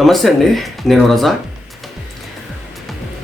నమస్తే అండి నేను రజా.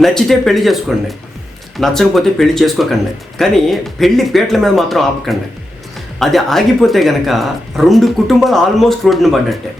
నచ్చితే పెళ్ళి చేసుకోండి నచ్చకపోతే పెళ్ళి చేసుకోకండి కానీ పెళ్ళి పీటల మీద మాత్రం ఆపకండి. అది ఆగిపోతే గనక రెండు కుటుంబాలు ఆల్మోస్ట్ రోడ్డును పడ్డట్టే.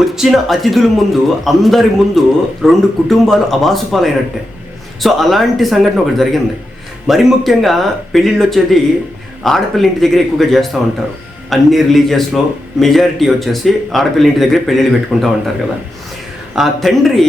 వచ్చిన అతిథుల ముందు అందరి ముందు రెండు కుటుంబాలు అవాసుపాలైనట్టే. సో అలాంటి సంఘటన ఒకటి జరిగింది. మరి ముఖ్యంగా పెళ్ళిళ్ళు వచ్చేది ఆడపిల్ల ఇంటి దగ్గర ఎక్కువగా చేస్తూ ఉంటారు. అన్ని రిలీజియస్లో మెజారిటీ వచ్చేసి ఆడపిల్ల ఇంటి దగ్గర పెళ్ళిళ్ళు పెట్టుకుంటూ ఉంటారు కదా. ఆ తండ్రి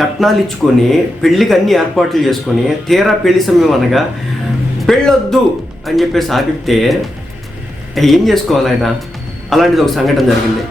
కట్నాలు ఇచ్చుకొని పెళ్ళికి అన్ని ఏర్పాట్లు చేసుకొని తీరా పెళ్ళి సమయం అనగా పెళ్ళొద్దు అని చెప్పేసి ఆపితే ఏం చేసుకోవాలి ఆయన? అలాంటిది ఒక సంఘటన జరిగింది.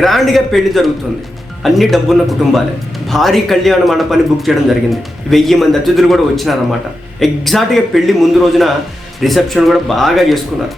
గ్రాండ్గా పెళ్ళి జరుగుతుంది. అన్ని డబ్బున్న కుటుంబాలే. భారీ కళ్యాణ మండపాన్ని బుక్ చేయడం జరిగింది. వెయ్యి మంది అతిథులు కూడా వచ్చినారన్నమాట. ఎగ్జాక్ట్గా పెళ్ళి ముందు రోజున రిసెప్షన్ కూడా బాగా చేసుకున్నారు.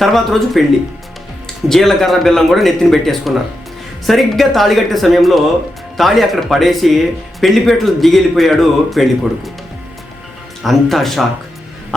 తర్వాత రోజు పెళ్ళి. జీలకర్ర బెల్లం కూడా నెత్తిన పెట్టేసుకున్నారు. సరిగ్గా తాళి కట్టే సమయంలో తాళి అక్కడ పడేసి పెళ్ళిపేటలు దిగిలిపోయాడు పెళ్ళి కొడుకు. అంతా షాక్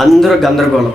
అందరూ గందరగోళం.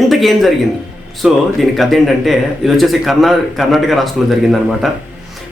ఇంతకేం జరిగింది? సో దీని కథ ఏంటంటే ఇది వచ్చేసి కర్ణా కర్ణాటక రాష్ట్రంలో జరిగిందనమాట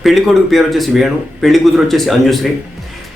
పెళ్ళి కొడుకు పేరు వచ్చేసి వేణు పెళ్ళి కూతురు వచ్చేసి అంజుశ్రీ.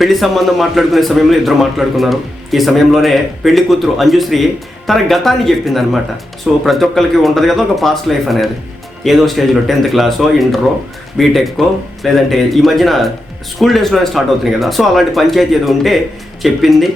పెళ్ళి సంబంధం మాట్లాడుకునే సమయంలో ఇద్దరు మాట్లాడుకున్నారు. ఈ సమయంలోనే పెళ్ళి కూతురు అంజుశ్రీ తన గతాన్ని చెప్పిందనమాట సో ప్రతి ఒక్కరికి ఉంటుంది కదా ఒక పాస్ట్ లైఫ్ అనేది. ఏదో స్టేజ్లో టెన్త్ క్లాసో ఇంటరో బీటెక్కో లేదంటే ఈ మధ్యన స్కూల్ డేస్లోనే స్టార్ట్ అవుతుంది కదా. సో అలాంటి పంచాయతీ ఏదో ఉంటే చెప్పింది.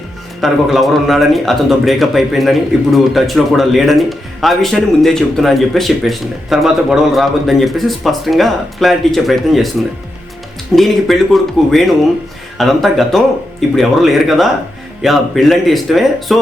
తనకు ఒక లవర్ ఉన్నాడని అతనితో బ్రేకప్ అయిపోయిందని ఇప్పుడు టచ్లో కూడా లేడని ఆ విషయాన్ని ముందే చెప్తున్నా అని చెప్పేసి చెప్పేసింది. తర్వాత గొడవలు రావద్దని చెప్పేసి స్పష్టంగా క్లారిటీ ఇచ్చే ప్రయత్నం చేస్తుంది. దీనికి పెళ్ళి కొడుకు వేణు అదంతా గతం. ఇప్పుడు ఎవరు లేరు కదా. యా పెళ్ళంటే ఇష్టమే. సో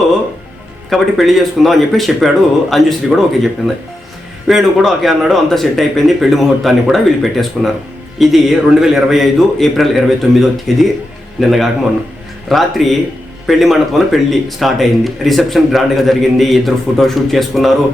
కాబట్టి పెళ్ళి చేసుకుందాం అని చెప్పేసి చెప్పాడు. అంజుశ్రీ కూడా ఓకే చెప్పింది. వేణు కూడా ఓకే అన్నాడు. అంతా సెట్ అయిపోయింది. పెళ్ళి ముహూర్తాన్ని కూడా వీళ్ళు పెట్టేసుకున్నారు. ఇది రెండు వేల ఇరవై ఐదు ఏప్రిల్ ఇరవై తొమ్మిదో తేదీ నిన్న కాక మొన్న. రాత్రి పెళ్ళి మండపంలో పెళ్ళి స్టార్ట్ అయింది. రిసెప్షన్ గ్రాండ్గా జరిగింది. ఇద్దరు ఫోటో షూట్ చేసుకున్నారు.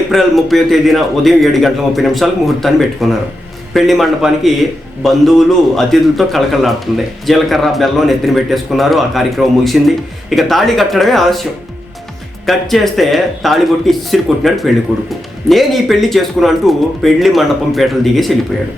ఏప్రిల్ ముప్పై తేదీన ఉదయం ఏడు గంటల ముప్పై నిమిషాలకు ముహూర్తాన్ని పెట్టుకున్నారు. పెళ్ళి మండపానికి బంధువులు అతిథులతో కళకళలాడుతుంది. జీలకర్ర బెల్లం నెత్తిని పెట్టేసుకున్నారు. ఆ కార్యక్రమం ముగిసింది. ఇక తాళి కట్టడమే ఆలస్యం. కట్ చేస్తే తాళి కొట్టి ఇసిరి కొట్టినాడు పెళ్ళి కొడుకు. నేను ఈ పెళ్ళి చేసుకున్నంటూ పెళ్ళి మండపం పీటలు దిగేసి వెళ్ళిపోయాడు.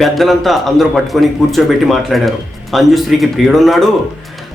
పెద్దలంతా అందరూ పట్టుకొని కూర్చోబెట్టి మాట్లాడారు. అంజుశ్రీకి ప్రియుడున్నాడు.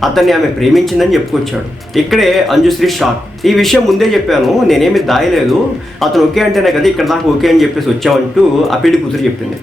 అతన్ని ఆమె ప్రేమించిందని చెప్పుకొచ్చాడు. ఇక్కడే అంజుశ్రీ షాక్. ఈ విషయం ముందే చెప్పాను నేనేమి దాయలేదు. అతను ఓకే అంటేనే కదా ఇక్కడ దాకా ఓకే అని చెప్పేసి వచ్చామంటూ ఆ పెళ్ళి కూతురు చెప్పింది.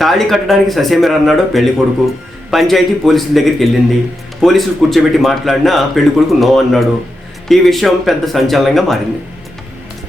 తాళి కట్టడానికి ససేమిర అన్నాడు పెళ్ళి కొడుకు. పంచాయతీ పోలీసుల దగ్గరికి వెళ్ళింది. పోలీసులు కూర్చోబెట్టి మాట్లాడినా పెళ్ళి కొడుకు నో అన్నాడు. ఈ విషయం పెద్ద సంచలనంగా మారింది.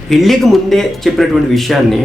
పెళ్ళికి ముందే చెప్పినటువంటి విషయాన్ని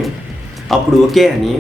అప్పుడు ఓకే అని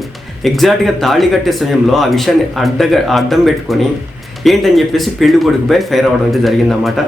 ఎగ్జాక్ట్గా తాళి కట్టే సమయంలో ఆ విషయాన్ని అడ్డగా అడ్డం పెట్టుకొని ఏంటని చెప్పేసి పెళ్ళి కొడుకుపై ఫైర్ అవ్వడం అయితే జరిగిందన్నమాట.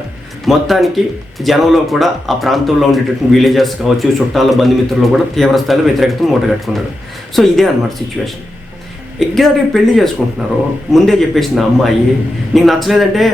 మొత్తానికి జనంలో కూడా ఆ ప్రాంతంలో ఉండేటటువంటి విలేజెస్ కావచ్చు చుట్టాల బంధుమిత్రులు కూడా తీవ్ర స్థాయిలో వ్యతిరేకత మూటగట్టుకున్నాడు సో ఇదే అనమాట సిచ్యువేషన్ ఎగ్జాక్ట్గా పెళ్ళి చేసుకుంటున్నారు ముందే చెప్పేసిన అమ్మాయి నీకు నచ్చలేదంటే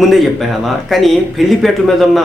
ముందే చెప్పేయాలా? కానీ పెళ్ళిపేటల మీద ఉన్న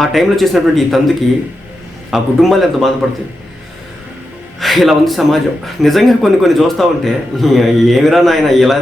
ఆ టైంలో చేసినటువంటి ఈ తందుకి ఆ కుటుంబాలు ఎంత బాధపడతాయి? ఇలా ఉంది సమాజం. నిజంగా కొన్ని కొన్ని చూస్తూ ఉంటే ఏమిరా నాయన ఇలా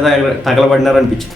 తగలబడినారనిపించింది.